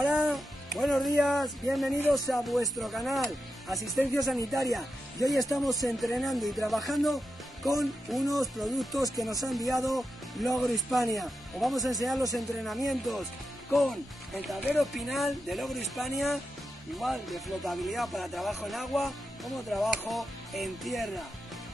Hola, buenos días, bienvenidos a vuestro canal Asistencia Sanitaria. Y hoy estamos entrenando y trabajando con unos productos que nos ha enviado Logro Hispania. Os vamos a enseñar los entrenamientos con el tablero espinal de Logro Hispania, igual de flotabilidad para trabajo en agua como trabajo en tierra.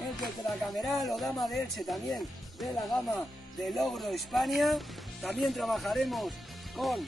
El tetracameral o dama de Elche también de la gama de Logro Hispania. También trabajaremos con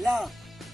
la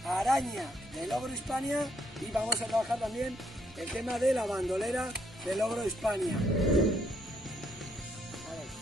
araña de Logro Hispania y vamos a trabajar también el tema de la bandolera de Logro Hispania. Vale,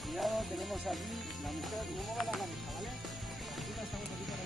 cuidado, tenemos aquí la mujer, no mueva la cabeza, ¿vale? Aquí la estamos aquí para.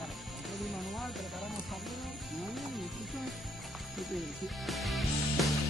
Vale, control manual, preparamos tablero. ¿Me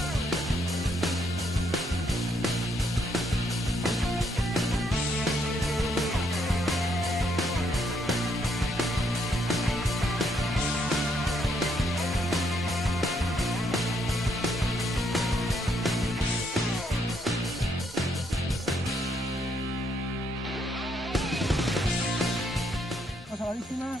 escuchas? Sí, sí, sí. Vamos a la víctima.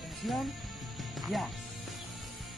Tensión. Ya.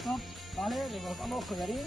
Stop. Vale, le colocamos collarín.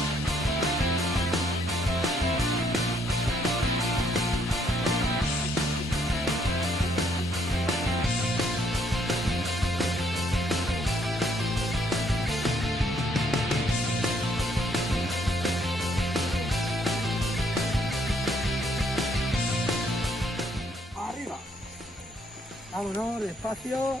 Vámonos, despacio.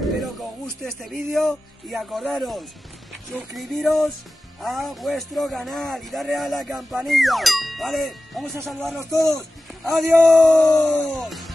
Espero que os guste este vídeo y acordaros, suscribiros a vuestro canal y darle a la campanilla, ¿vale? Vamos a saludarnos todos. ¡Adiós!